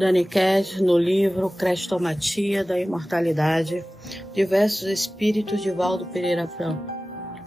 Dani Cash, no livro Crestomatia da Imortalidade, Diversos Espíritos de Valdo Pereira Franco,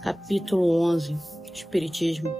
capítulo 11, Espiritismo.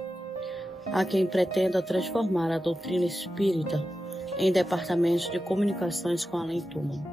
Há quem pretenda transformar a doutrina espírita em departamentos de comunicações com além-túmulo,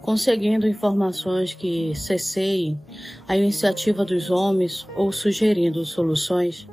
conseguindo informações que cesseiem a iniciativa dos homens ou sugerindo soluções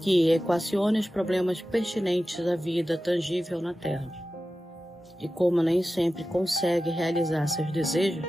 que equacionem os problemas pertinentes à vida tangível na Terra e como nem sempre consegue realizar seus desejos,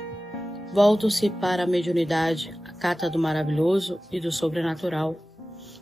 voltam-se para a mediunidade, a cata do maravilhoso e do sobrenatural,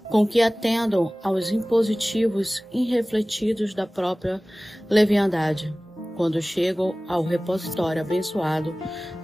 com que atendam aos impositivos irrefletidos da própria leviandade, quando chegam ao repositório abençoado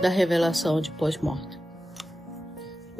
da revelação de pós-morte.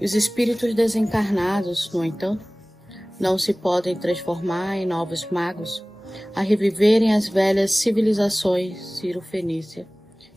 Os espíritos desencarnados, no entanto, não se podem transformar em novos magos, a reviverem as velhas civilizações ciro-fenícia,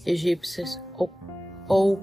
egípcias ou, ou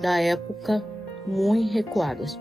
da época muito recuadas,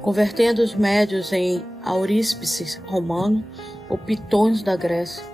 convertendo os médios em auríspices romanos ou pitões da Grécia.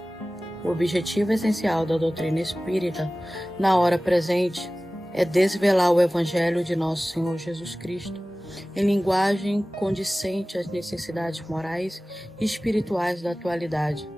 O objetivo essencial da doutrina espírita, na hora presente, é desvelar o Evangelho de nosso Senhor Jesus Cristo em linguagem condicente às necessidades morais e espirituais da atualidade,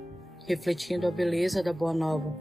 refletindo a beleza da Boa Nova,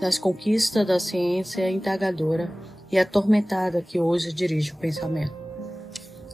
nas conquistas da ciência indagadora e atormentada que hoje dirige o pensamento.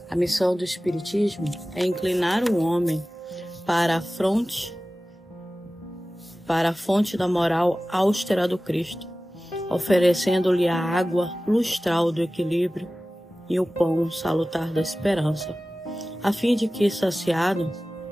A missão do Espiritismo é inclinar o homem para a fronte, para a fonte da moral austera do Cristo, oferecendo-lhe a água lustral do equilíbrio e o pão salutar da esperança, a fim de que, saciado,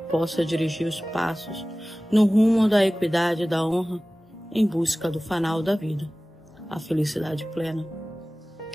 possa dirigir os passos no rumo da equidade e da honra em busca do fanal da vida, a felicidade plena.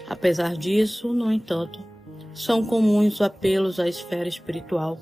Apesar disso, no entanto, são comuns apelos à esfera espiritual,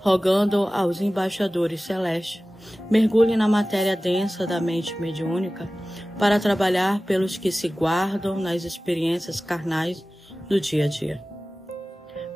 rogando aos embaixadores celestes mergulhem na matéria densa da mente mediúnica para trabalhar pelos que se guardam nas experiências carnais do dia a dia.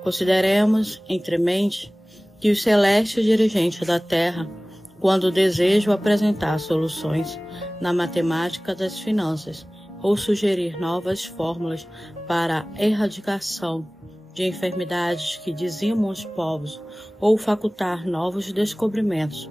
Consideremos, entremente, que os celestes dirigentes da Terra, quando desejam apresentar soluções na matemática das finanças ou sugerir novas fórmulas para a erradicação de enfermidades que dizimam os povos ou facultar novos descobrimentos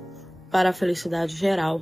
para a felicidade geral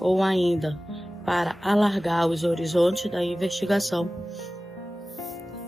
ou ainda para alargar os horizontes da investigação,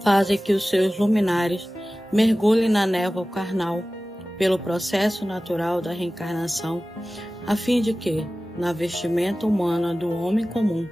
fazem que os seus luminares mergulhem na névoa carnal pelo processo natural da reencarnação, a fim de que, na vestimenta humana do homem comum,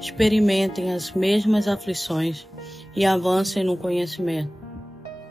experimentem as mesmas aflições e avancem no conhecimento,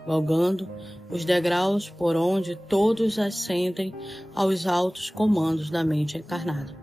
galgando os degraus por onde todos ascendem aos altos comandos da mente encarnada.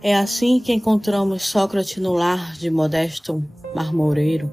É assim que encontramos Sócrates no lar de Modesto Marmoreiro,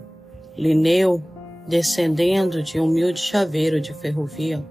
Linneu, descendendo de humilde chaveiro de ferrovia,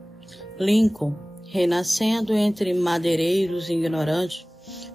Lincoln, renascendo entre madeireiros ignorantes,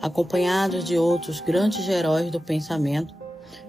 acompanhados de outros grandes heróis do pensamento,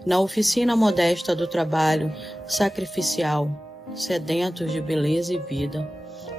na oficina modesta do trabalho sacrificial, sedentos de beleza e vida,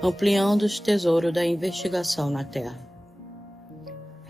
ampliando os tesouros da investigação na Terra.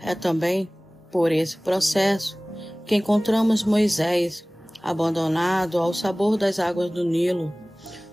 É também por esse processo que encontramos Moisés abandonado ao sabor das águas do Nilo.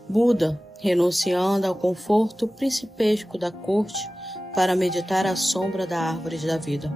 Buda, renunciando ao conforto principesco da corte para meditar à sombra da árvore da vida.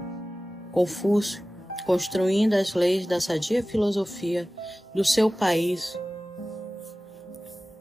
Confúcio, construindo as leis da sadia filosofia do seu país.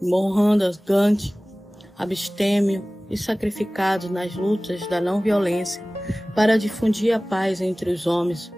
Mohandas Gandhi, abstêmio e sacrificado nas lutas da não violência para difundir a paz entre os homens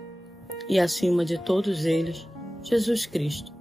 e, acima de todos eles, Jesus Cristo,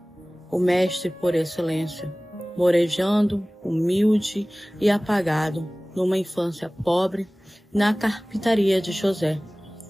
o Mestre por excelência, morejando, humilde e apagado, numa infância pobre, na carpintaria de José,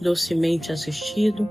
docemente assistido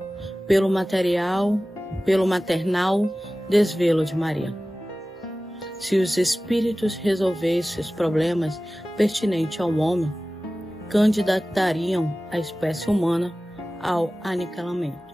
pelo material, pelo maternal desvelo de Maria. Se os espíritos resolvessem os problemas pertinentes ao homem, candidatariam a espécie humana ao aniquilamento.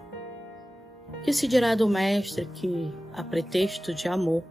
Que se dirá do mestre que, a pretexto de amor,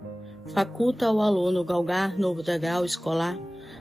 faculta ao aluno galgar novo degrau escolar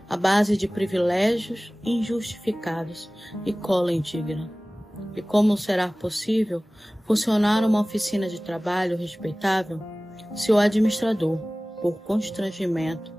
à base de privilégios injustificados e cola indigna, E como será possível funcionar uma oficina de trabalho respeitável se o administrador, por constrangimento,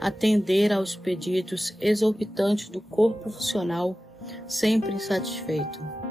atender aos pedidos exorbitantes do corpo funcional sempre insatisfeito?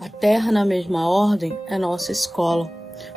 A Terra, na mesma ordem, é nossa escola,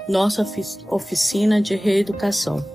nossa oficina de reeducação.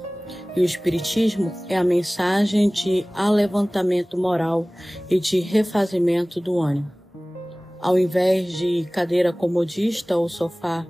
E o Espiritismo é a mensagem de alevantamento moral e de refazimento do ânimo. Ao invés de cadeira comodista ou sofá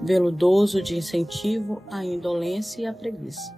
veludoso de incentivo à indolência e à preguiça.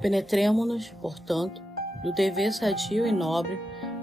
Penetremos-nos, portanto, do dever sadio e nobre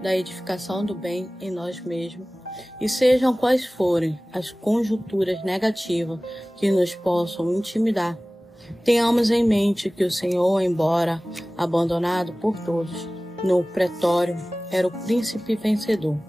da edificação do bem em nós mesmos e sejam quais forem as conjunturas negativas que nos possam intimidar, tenhamos em mente que o Senhor, embora abandonado por todos, no pretório era o príncipe vencedor,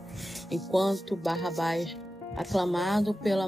enquanto Barrabás, aclamado pela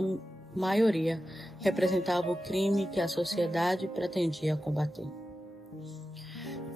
maioria, representava o crime que a sociedade pretendia combater.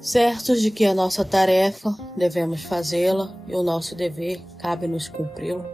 Certos de que a nossa tarefa devemos fazê-la e o nosso dever cabe-nos cumpri-lo,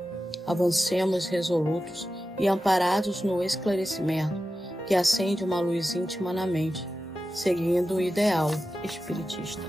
avancemos resolutos e amparados no esclarecimento que acende uma luz íntima na mente, seguindo o ideal espiritista.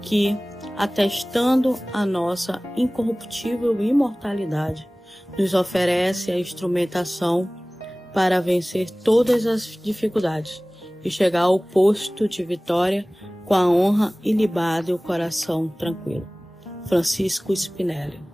Que, atestando a nossa incorruptível imortalidade, nos oferece a instrumentação para vencer todas as dificuldades e chegar ao posto de vitória com a honra ilibada e o coração tranquilo. Francisco Spinelli